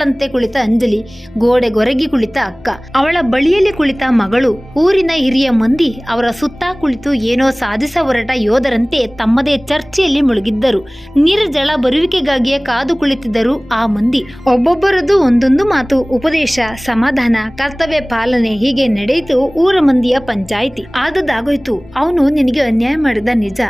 ಬೆಪ್ಪಳಂತೆ ಕುಳಿತ ಅಂಜಲಿ, ಗೋಡೆಗೊರಗಿ ಕುಳಿತ ಅಕ್ಕ. ಅವಳ ಬಳಿಯಲ್ಲಿ ಕುಳಿತ ಮಗಳು, ಊರಿನ ಹಿರಿಯ ಮಂದಿ ಅವರ ಸುತ್ತ ಕುಳಿತು ಏನೋ ಸಾಧಿಸ ಹೊರಟ ಯೋಧರಂತೆ ತಮ್ಮದೇ ಚರ್ಚೆಯಲ್ಲಿ ಮುಳುಗಿದ್ದರು. ನೀರಜಳ ಬರುವಿಕೆಗಾಗಿಯೇ ಕಾದು ಕುಳಿತಿದ್ದರು ಆ ಮಂದಿ. ಒಬ್ಬೊಬ್ಬರದು ಒಂದೊಂದು ಮಾತು, ಉಪದೇಶ, ಸಮಾಧಾನ, ಕರ್ತವ್ಯ ಪಾಲನೆ ಹೀಗೆ ನಡೆಯಿತು ಊರ ಮಂದಿಯ ಪಂಚಾಯಿತಿ. ಆದದಾಗೋಯ್ತು ಅವನು ನಿನಗೆ ಅನ್ಯಾಯ ಮಾಡಿದ ನಿಜ,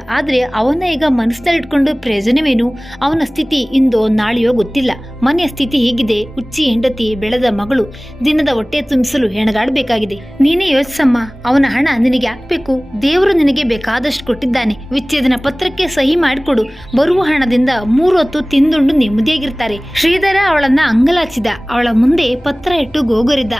ಆದ್ರೆ ಅವನ ಈಗ ಮನಸ್ಸಲ್ಲಿಟ್ಕೊಂಡು ಪ್ರಯೋಜನವೇನು? ಅವನ ಸ್ಥಿತಿ ಇಂದೋ ನಾಳೆಯೋ ಗೊತ್ತಿಲ್ಲ. ಮನೆಯ ಸ್ಥಿತಿ ಹೀಗಿದೆ. ಹುಚ್ಚಿ ಹೆಂಡತಿ ಬೆಳೆದ ಮಗಳು ದಿನದ ಹೊಟ್ಟೆ ತುಂಬಿಸಲು ಹೆಣಗಾಡಬೇಕಾಗಿದೆ. ನೀನೇ ಯೋಚಿಸಮ್ಮ, ಅವನ ಹಣ ನಿನಗೆ ಹಾಕ್ಬೇಕು, ದೇವರು ನಿನಗೆ ಬೇಕಾದಷ್ಟು ಕೊಟ್ಟಿದ್ದಾನೆ. ವಿಚ್ಛೇದನ ಪತ್ರಕ್ಕೆ ಸಹಿ ಮಾಡಿಕೊಡು, ಬರುವ ಹಣದಿಂದ ಮೂರು ಹೊತ್ತು ತಿಂದುಂಡು ನೆಮ್ಮದಿಯಾಗಿರ್ತಾರೆ. ಶ್ರೀಧರ ಅವಳನ್ನ ಅಂಗಲಾಚಿದ, ಅವಳ ಮುಂದೆ ಪತ್ರ ಇಟ್ಟು ಗೋಗರಿದ್ದ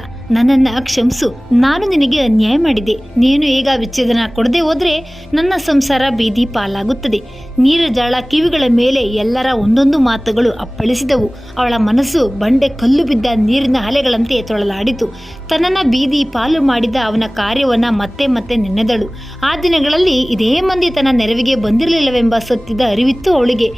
ನನ್ನನ್ನ ಕ್ಷಮಿಸು. ನಾನು ನಿನಗೆ ಅನ್ಯಾಯ ಮಾಡಿದೆ. ನೀನು ಈಗ ವಿಚ್ಛೇದನ ಕೊಡದೆ ಹೋದ್ರೆ ನನ್ನ ಸಂಸಾರ ಬೀದಿ ಪಾಲಾಗುತ್ತದೆ. ನೀರಜಾಳ ಕಿವಿಗಳ ಮೇಲೆ ಎಲ್ಲರ ಒಂದೊಂದು ಮಾತುಗಳು ಅಪ್ಪಳಿಸಿದವು. ಅವಳ ಮನಸ್ಸು ಬಂಡೆ ಕಲ್ಲು ಬಿದ್ದ ನೀರಿನ ಅಲೆಗಳಂತೆ ತೊಳಲಾಡಿತು. ತನ್ನನ್ನು ಬೀದಿ ಪಾಲು ಮಾಡಿದ ಅವನ ಕಾರ್ಯವನ್ನ ಮತ್ತೆ ಮತ್ತೆ ನೆನೆದಳು. ಆ ದಿನಗಳಲ್ಲಿ ಇದೇ ಮಂದಿ ತನ್ನ ನೆರವಿಗೆ ಬಂದಿರಲಿಲ್ಲವೆಂಬ ಸತ್ಯದ ಅರಿವಿತ್ತು ಅವಳಿಗೆ.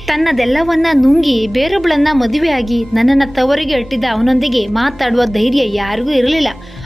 ತನ್ನದೆಲ್ಲವನ್ನ ನುಂಗಿ ಬೇರೊಬ್ಬಳನ್ನ ಮದುವೆಯಾಗಿ ನನ್ನನ್ನು ತವರಿಗೆ ಅಟ್ಟಿದ ಅವನೊಂದಿಗೆ ಮಾತಾಡುವ ಧೈರ್ಯ ಯಾರಿಗೂ ಇರಲಿಲ್ಲ.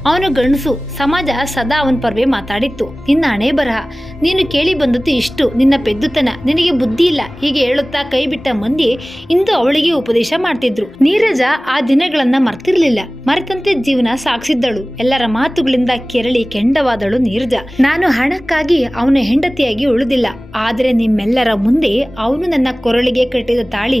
ಅವನು ಗಂಡಸು, ಸಮಾಜ ಸದಾ ಅವನ ಪರ್ವೆ ಮಾತಾಡಿತ್ತು. ನಿನ್ನ ಹಣೆ ಬರಹ, ನೀನು ಕೇಳಿ ಬಂದದ್ದು ಇಷ್ಟು. ನಿನ್ನ ಪೆದ್ದುತನ, ನಿನಗೆ ಬುದ್ಧಿ ಇಲ್ಲ. ಹೀಗೆ ಹೇಳುತ್ತಾ ಕೈ ಬಿಟ್ಟ ಮಂದಿ ಇಂದು ಅವಳಿಗೆ ಉಪದೇಶ ಮಾಡ್ತಿದ್ರು. ನೀರಜ ಆ ದಿನಗಳನ್ನ ಮರ್ತಿರ್ಲಿಲ್ಲ. ಮರೆತಂತೆ ಜೀವನ ಸಾಗಿಸಿದ್ದಳು. ಎಲ್ಲರ ಮಾತುಗಳಿಂದ ಕೆರಳಿ ಕೆಂಡವಾದಳು ನೀರ್ಜ. ನಾನು ಹಣಕ್ಕಾಗಿ ಅವನ ಹೆಂಡತಿಯಾಗಿ ಉಳಿದಿಲ್ಲ. ಆದರೆ ನಿಮ್ಮೆಲ್ಲರ ಮುಂದೆ ಅವನು ನನ್ನ ಕೊರಳಿಗೆ ಕಟ್ಟಿದ ತಾಳಿ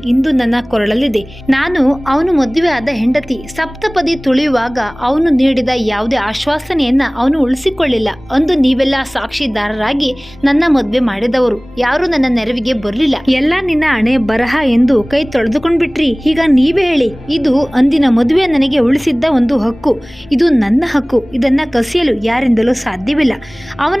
ಇಂದು ನನ್ನ ಕೊರಳಲ್ಲಿದೆ. ನಾನು ಅವನು ಮದುವೆ ಆದ ಹೆಂಡತಿ ಸಪ್ತಪದಿ ತುಳಿಯುವಾಗ ಅವನು ನೀಡಿದ ಯಾವುದೇ ಆಶ್ವಾಸನೆಯನ್ನ ಅವನು ಉಳಿಸಿಕೊಳ್ಳಿಲ್ಲ ಅಂದು ನೀವೆಲ್ಲ ಸಾಕ್ಷಿದಾರರಾಗಿ ನನ್ನ ಮದುವೆ ಮಾಡಿದವರು. ಯಾರು ನನ್ನ ನೆರವಿಗೆ ಬರಲಿಲ್ಲ. ಎಲ್ಲ ನಿನ್ನ ಹಣೆ ಬರಹ ಎಂದು ಕೈ ತೊಳೆದುಕೊಂಡ್ಬಿಟ್ರಿ. ಈಗ ನೀವೇ ಹೇಳಿ, ಇದು ಅಂದಿನ ಮದುವೆ ನನಗೆ ಉಳಿಸಿದ್ದ ಒಂದು ಹಕ್ಕು. ಇದು ನನ್ನ ಹಕ್ಕು. ಇದನ್ನು ಕಸಿಯಲು ಯಾರಿಂದಲೂ ಸಾಧ್ಯವಿಲ್ಲ. ಅವನ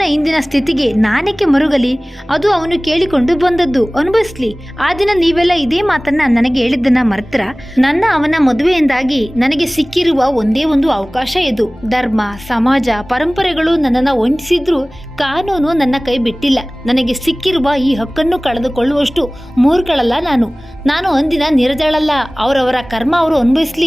ಇಂದಿನ ಸ್ಥಿತಿಗೆ ನಾನೇಕೆ ಮರುಗಲಿ? ಅದು ಅವನು ಕೇಳಿಕೊಂಡು ಬಂದದ್ದು. ಅನುಭವಿಸ್ಲಿ. ಆ ದಿನ ನೀವೆಲ್ಲ ಇದೇ ಮಾತನ್ನ ನನಗೆ ಹೇಳಿದ್ದನ್ನ ಮರ್ತ್ರ? ನನ್ನ ಅವನ ಮದುವೆಯಿಂದಾಗಿ ನನಗೆ ಸಿಕ್ಕಿರುವ ಒಂದೇ ಒಂದು ಅವಕಾಶ ಇದು. ಧರ್ಮ, ಸಮಾಜ, ಪರಂಪರೆಗಳು ನನ್ನನ್ನು ವಂಚಿಸಿದ್ರು ಕಾನೂನು ನನ್ನ ಕೈ ಬಿಟ್ಟಿಲ್ಲ. ನನಗೆ ಸಿಕ್ಕಿರುವ ಈ ಹಕ್ಕನ್ನು ಕಳೆದುಕೊಳ್ಳುವಷ್ಟು ಮೂರ್ಖಳಲ್ಲ ನಾನು. ನಾನು ಅಂದಿನ ನಿರಜಳಲ್ಲ. ಅವರವರ ಕರ್ಮ ಅವರು ಅನುಭವಿಸ್ಲಿ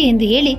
ಎಂದು ಹೇಳಿ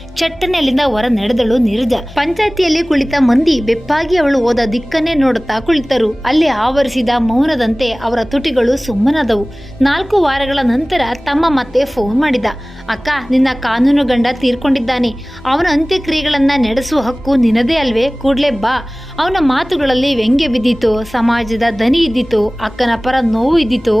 ಚಟ್ಟನೆ ಅಲ್ಲಿಂದ ಹೊರ ನಡೆದಳು ನಿರ್ಜ. ಪಂಚಾಯತಿಯಲ್ಲಿ ಕುಳಿತ ಮಂದಿ ಬೆಪ್ಪಾಗಿ ಅವಳು ಹೋದ ದಿಕ್ಕನ್ನೇ ನೋಡುತ್ತಾ ಕುಳಿತರು. ಅಲ್ಲಿ ಆವರಿಸಿದ ಮೌನದಂತೆ ಅವರ ತುಟಿಗಳು ಸುಮ್ಮನಾದವು. ನಾಲ್ಕು ವಾರಗಳ ನಂತರ ತಮ್ಮ ಮತ್ತೆ ಫೋನ್ ಮಾಡಿದ. ಅಕ್ಕ, ನಿನ್ನ ಕಾನೂನು ಗಂಡ ತೀರ್ಕೊಂಡಿದ್ದಾನೆ. ಅವನ ಅಂತ್ಯಕ್ರಿಯೆಗಳನ್ನ ನಡೆಸುವ ಹಕ್ಕು ನಿನ್ನದೇ ಅಲ್ವೇ? ಕೂಡ್ಲೇ ಬಾ. ಅವನ ಮಾತುಗಳಲ್ಲಿ ವ್ಯಂಗ್ಯ ಬಿದ್ದಿತು. ಸಮಾಜದ ದನಿ ಇದ್ದಿತು. ಅಕ್ಕನ ಪರ ನೋವು ಇದ್ದಿತು.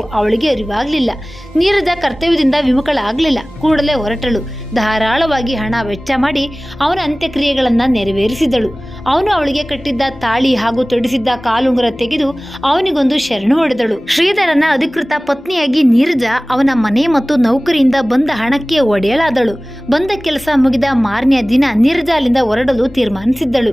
ಅವಳಿಗೆ ಅರಿವಾಗಲಿಲ್ಲ. ನೀರಜ ಕರ್ತವ್ಯದಿಂದ ವಿಮುಖಳಾಗಲಿಲ್ಲ. ಕೂಡಲೇ ಹೊರಟಳು. ಧಾರಾಳವಾಗಿ ಹಣ ವೆಚ್ಚ ಮಾಡಿ ಅವನ ಅಂತ್ಯಕ್ರಿಯೆಗಳನ್ನು ನೆರವೇರಿಸಿದಳು. ಅವನು ಅವಳಿಗೆ ಕಟ್ಟಿದ್ದ ತಾಳಿ ಹಾಗೂ ತೊಡಿಸಿದ್ದ ಕಾಲುಂಗುರ ತೆಗೆದು ಅವನಿಗೊಂದು ಶರಣು ಹೊಡೆದಳು. ಶ್ರೀಧರನ ಅಧಿಕೃತ ಪತ್ನಿಯಾಗಿ ನೀರಜ ಅವನ ಮನೆ ಮತ್ತು ನೌಕರಿಯಿಂದ ಬಂದ ಹಣಕ್ಕೆ ಒಡೆಯಲಾದಳು. ಬಂದ ಕೆಲಸ ಮುಗಿದ ಮಾರನೆಯ ದಿನ ನೀರಜ ಅಲ್ಲಿಂದ ಹೊರಡಲು ತೀರ್ಮಾನಿಸಿದ್ದಳು.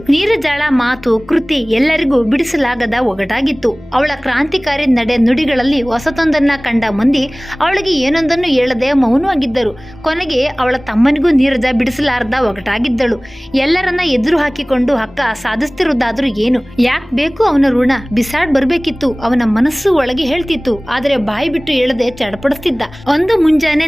ನೀರಜಾಳ ಮಾತು, ಕೃತಿ ಎಲ್ಲರಿಗೂ ಬಿಡಿಸಲಾಗದ ಒಗಟಾಗಿತ್ತು. ಅವಳ ಕ್ರಾಂತಿಕಾರಿ ನಡೆ ನುಡಿಗಳಲ್ಲಿ ಹೊಸತೊಂದನ್ನ ಕಂಡ ಮಂದಿ ಅವಳಿಗೆ ಏನೊಂದನ್ನು ಹೇಳದೆ ಮೌನವಾಗಿದ್ದರು. ಕೊನೆಗೆ ಅವಳ ತಮ್ಮನಿಗೂ ನೀರಜ ಬಿಡಿಸಲಾರ್ದ ಒಗಟಾಗಿದ್ದಳು. ಎಲ್ಲರನ್ನ ಎದುರು ಹಾಕಿಕೊಂಡು, ಅಕ್ಕ, ಸಾಧಿಸ್ತಿರುವುದಾದ್ರೂ ಏನು? ಯಾಕ್ ಬೇಕು ಅವನ ಋಣ? ಬಿಸಾಡ್ ಬರ್ಬೇಕಿತ್ತು. ಅವನ ಮನಸ್ಸು ಒಳಗೆ ಹೇಳ್ತಿತ್ತು. ಆದರೆ ಬಾಯಿ ಬಿಟ್ಟು ಹೇಳದೆ ಚಡಪಡಿಸ್ತಿದ್ದ. ಒಂದು ಮುಂಜಾನೆ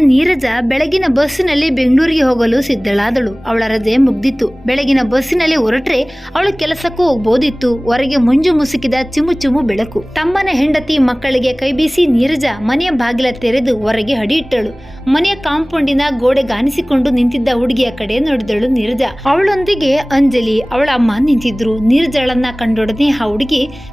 ನೀರಜ ಬೆಳಗಿನ ಬಸ್ಸಿನಲ್ಲಿ ಬೆಂಗಳೂರಿಗೆ ಹೋಗಲು ಸಿದ್ಧಳಾದಳು. ಅವಳ ರಜೆ ಮುಗ್ದಿತ್ತು. ಬೆಳಗಿನ ಬಸ್ಸಿನಲ್ಲಿ ಹೊರಟ್ರೆ ಅವಳು ಕೆಲಸಕ್ಕೂ ಹೋಗ್ಬೋದಿತ್ತು. ಹೊರಗೆ ಮುಂಜು ಮುಸುಕಿದ ಚಿಮು ಚಿಮು ಬೆಳಕು. ತಮ್ಮನ ಹೆಂಡತಿ ಮಕ್ಕಳಿಗೆ ಕೈಬೀಸಿ ನೀರಜ ಮನೆಯ ಬಾಗಿಲ ತೆರೆದು ಹೊರಗೆ ಹಡಿಯಿಟ್ಟಳು ಮನೆಯ ಕಾಂಪೌಂಡಿನ ಗೋಡೆ ಗಾನಿಸಿಕೊಂಡು ನಿಂತಿದ್ದ ಹುಡುಗಿಯ ಕಡೆ ನೋಡಿದಳು ನಿರ್ಜ. ಅವಳೊಂದಿಗೆ ಅಂಜಲಿ, ಅವಳ ಅಮ್ಮ ನಿಂತಿದ್ರು. ನಿರ್ಜಳನ್ನ ಕಂಡೊಡನೆ ಆ ಹುಡುಗಿ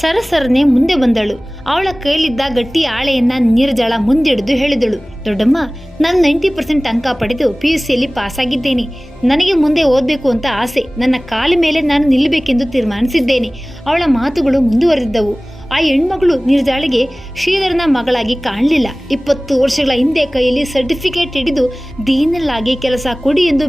ಸರಸರನೆ ಮುಂದೆ ಬಂದಳು. ಅವಳ ಕೈಲಿದ್ದ ಗಟ್ಟಿ ಆಳೆಯನ್ನ ನೀರಜಳ ಮುಂದಿಡಿದು ಹೇಳಿದಳು. ದೊಡ್ಡಮ್ಮ, ನಾನು ನೈಂಟಿ ಪರ್ಸೆಂಟ್ ಅಂಕ ಪಡೆದು ಪಿ ಯು ಸಿಯಲ್ಲಿ ಪಾಸ್ ಆಗಿದ್ದೇನೆ ನನಗೆ ಮುಂದೆ ಓದಬೇಕು ಅಂತ ಆಸೆ. ನನ್ನ ಕಾಲ ಮೇಲೆ ನಾನು ನಿಲ್ಲಬೇಕೆಂದು ತೀರ್ಮಾನಿಸಿದ್ದೇನೆ. ಅವಳ ಮಾತುಗಳು ಮುಂದುವರೆದಿದ್ದವು ಆ ಹೆಣ್ಮಗಳು ನಿರ್ಜಾಳಿಗೆ ಶ್ರೀಧರನ ಮಗಳಾಗಿ ಕಾಣಲಿಲ್ಲ. ಇಪ್ಪತ್ತು ವರ್ಷಗಳ ಹಿಂದೆ ಕೈಯಲ್ಲಿ ಸರ್ಟಿಫಿಕೇಟ್ ಹಿಡಿದು ದೀನಲ್ಲಾಗಿ ಕೆಲಸ ಕೊಡಿ ಎಂದು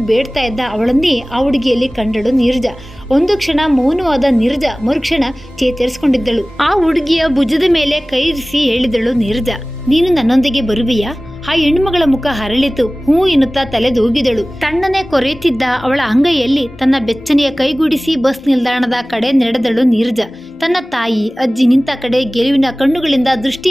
ಬೇಡ್ತಾ ಇದ್ದ ಅವಳನ್ನೇ ಆ ಹುಡುಗಿಯಲ್ಲಿ ಕಂಡಳು ನೀರ್ಜ. ಒಂದು ಕ್ಷಣ ಮೌನವಾದ ನೀರ್ಜ ಮರುಕ್ಷಣ ಚೇತರಿಸಿಕೊಂಡಿದ್ದಳು. ಆ ಹುಡುಗಿಯ ಭುಜದ ಮೇಲೆ ಕೈ ಇರಿಸಿ ಹೇಳಿದಳು ನೀರ್ಜ. ನೀನು ನನ್ನೊಂದಿಗೆ ಬರುವಿಯಾ? ಆ ಹೆಣ್ಮಗಳ ಮುಖ ಹರಳಿತು. ಹೂ ಎನ್ನುತ್ತಾ ತಲೆದೂಗಿದಳು ತಣ್ಣನೆ ಕೊರೆಯುತ್ತಿದ್ದ ಅವಳ ಅಂಗೈಯಲ್ಲಿ ತನ್ನ ಬೆಚ್ಚನೆಯ ಕೈಗೂಡಿಸಿ ಬಸ್ ನಿಲ್ದಾಣದ ಕಡೆ ನಡೆದಳು ನೀರಜ. ತನ್ನ ತಾಯಿ, ಅಜ್ಜಿ ನಿಂತ ಕಡೆ ಗೆಲುವಿನ ಕಣ್ಣುಗಳಿಂದ ದೃಷ್ಟಿ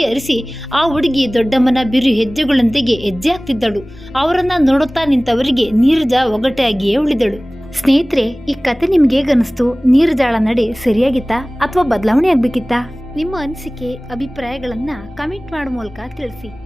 ಹರಿಸಿ ಆ ಹುಡುಗಿ ದೊಡ್ಡಮ್ಮನ ಬಿರು ಹೆಜ್ಜೆಗಳೊಂದಿಗೆ ಹೆಜ್ಜೆ ಹಾಕ್ತಿದ್ದಳು. ಅವರನ್ನ ನೋಡುತ್ತಾ ನಿಂತವರಿಗೆ ನೀರಜ ಒಗಟೆಯಾಗಿಯೇ ಉಳಿದಳು. ಸ್ನೇಹಿತರೆ, ಈ ಕತೆ ನಿಮ್ಗೆ ಹೇಗನ್ನಿಸ್ತು ನೀರಜಾಳ ನಡೆ ಸರಿಯಾಗಿತ್ತಾ ಅಥವಾ ಬದಲಾವಣೆ ಆಗ್ಬೇಕಿತ್ತಾ? ನಿಮ್ಮ ಅನಿಸಿಕೆ, ಅಭಿಪ್ರಾಯಗಳನ್ನು ಕಮೆಂಟ್ ಮಾಡೋ ಮೂಲಕ ತಿಳಿಸಿ.